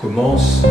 commence,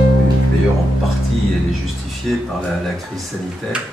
d'ailleurs en partie elle est justifiée par la, crise sanitaire,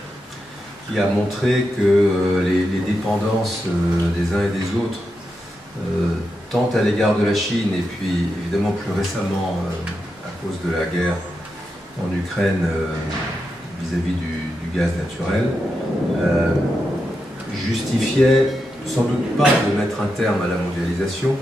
qui a montré que euh, les, dépendances euh, des uns et des autres, euh, tant à l'égard de la Chine et puis évidemment plus récemment à cause de la guerre en Ukraine vis-à-vis du, gaz naturel, justifiait sans doute pas de mettre un terme à la mondialisation,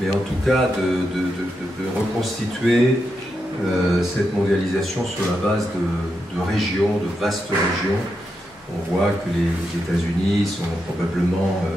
mais en tout cas de, reconstituer euh, cette mondialisation sur la base de, régions, de vastes régions. On voit que les États-Unis sont probablement euh,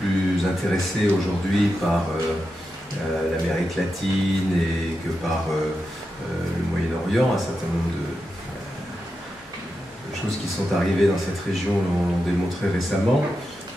plus intéressés aujourd'hui par euh, l'Amérique latine et que par le Moyen-Orient. Un certain nombre de, choses qui sont arrivées dans cette région l'ont démontré récemment.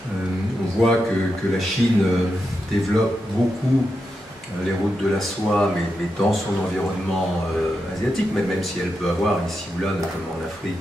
Euh, on voit que, la Chine euh, développe beaucoup euh, les routes de la soie, mais, dans son environnement asiatique, mais même si elle peut avoir ici ou là, notamment en Afrique,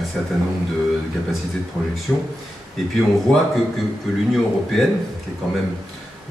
un certain nombre de, capacités de projection. Et puis on voit que, l'Union européenne, qui est quand même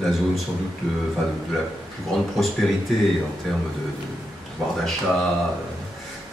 la zone sans doute de, la plus grande prospérité en termes de, pouvoir d'achat,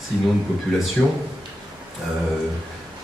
sinon de population,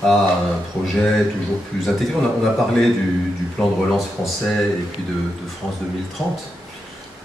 a un projet toujours plus intégré. On a, parlé du, plan de relance français et puis de, France 2030,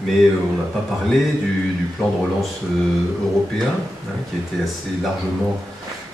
mais euh, on n'a pas parlé du, plan de relance euh, européen, hein, qui a été assez largement,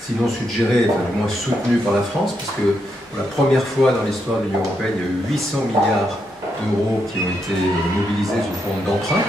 sinon suggéré, enfin, du moins soutenu par la France, puisque pour la première fois dans l'histoire de l'Union européenne, il y a eu 800 milliards d'euros qui ont été euh, mobilisés sous forme d'emprunt.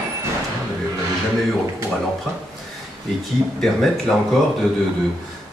On n'avait jamais eu recours à l'emprunt et qui permettent là encore de-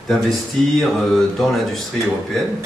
d'investir euh, dans l'industrie européenne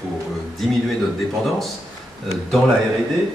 pour, euh, diminuer notre dépendance, euh, dans la R&D,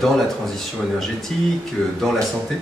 dans la transition énergétique, dans la santé.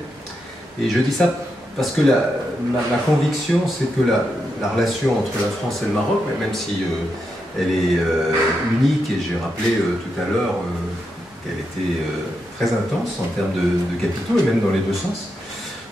Et je dis ça parce que ma, conviction, c'est que la, la relation entre la France et le Maroc, même si elle est unique, et j'ai rappelé tout à l'heure qu'elle était très intense en termes de, capitaux, et même dans les deux sens,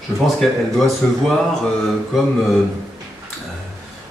je pense qu'elle doit se voir comme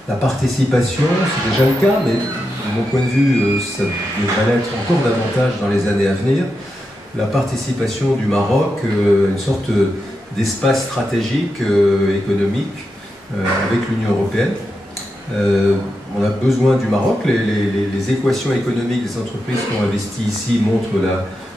la participation, c'est déjà le cas, mais de mon point de vue, euh, ça devrait l'être encore davantage dans les années à venir, la participation du Maroc, euh, une sorte d'espace stratégique euh, économique avec l'Union européenne. On a besoin du Maroc. Les, équations économiques des entreprises qui ont investi ici montrent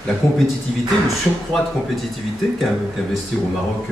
la, compétitivité, le surcroît de compétitivité qu'in- qu'investir au Maroc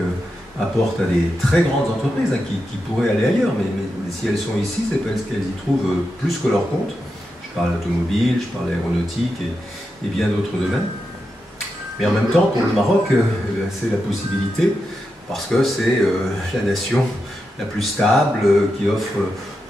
apporte à des très grandes entreprises hein, qui, pourraient aller ailleurs, mais, si elles sont ici, c'est parce qu'elles y trouvent euh, plus que leur compte. Je parle automobile, je parle aéronautique et, et bien d'autres domaines. Mais en même temps, pour le Maroc, euh, bien, c'est la possibilité, parce que c'est euh, la nation la plus stable, euh, qui offre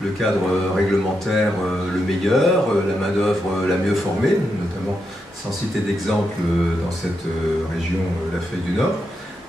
le cadre euh, réglementaire euh, le meilleur, euh, la main-d'œuvre euh, la mieux formée, notamment sans citer d'exemple euh, dans cette euh, région, euh, l'Afrique du Nord.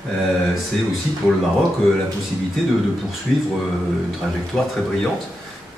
Euh, c'est aussi pour le Maroc euh, la possibilité de, poursuivre euh, une trajectoire très brillante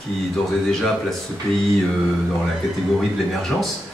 qui d'ores et déjà place ce pays dans la catégorie de l'émergence,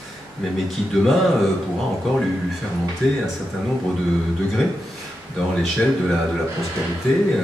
mais, qui demain pourra encore lui, faire monter un certain nombre de degrés dans l'échelle de la, prospérité.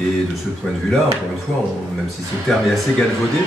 et de ce point de vue-là, encore une fois, même si ce terme est assez galvaudé,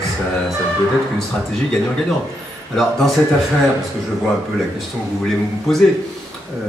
ça, ça peut être qu'une stratégie gagnant-gagnant. Alors, dans cette affaire, parce que je vois un peu la question que vous voulez me poser,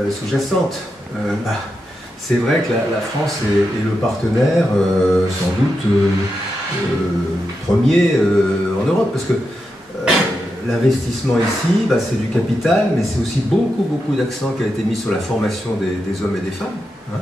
sous-jacente, euh, bah, c'est vrai que la, France est, le partenaire, euh, sans doute, euh, premier en Europe, parce que l'investissement ici, bah, c'est du capital, mais c'est aussi beaucoup, beaucoup d'accent qui a été mis sur la formation des, hommes et des femmes. hein.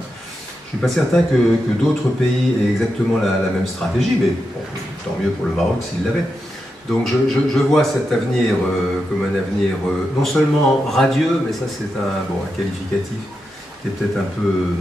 Je ne suis pas certain que, d'autres pays aient exactement la, même stratégie, mais tant mieux pour le Maroc s'il l'avait. Donc je, vois cet avenir comme un avenir non seulement radieux, mais ça c'est un, bon, un qualificatif qui est peut-être un peu euh,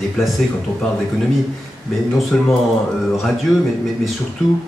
déplacé quand on parle d'économie, mais non seulement euh, radieux, mais, surtout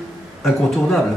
incontournable.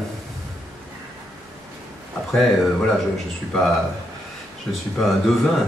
Après, euh, voilà, je ne suis pas, suis pas un devin,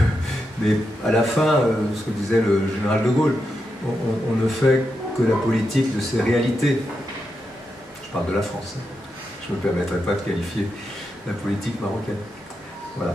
mais à la fin, ce que disait le général de Gaulle, on ne fait que la politique de ses réalités. Je parle de la France. hein. Je ne me permettrai pas de qualifier la politique marocaine. Voilà.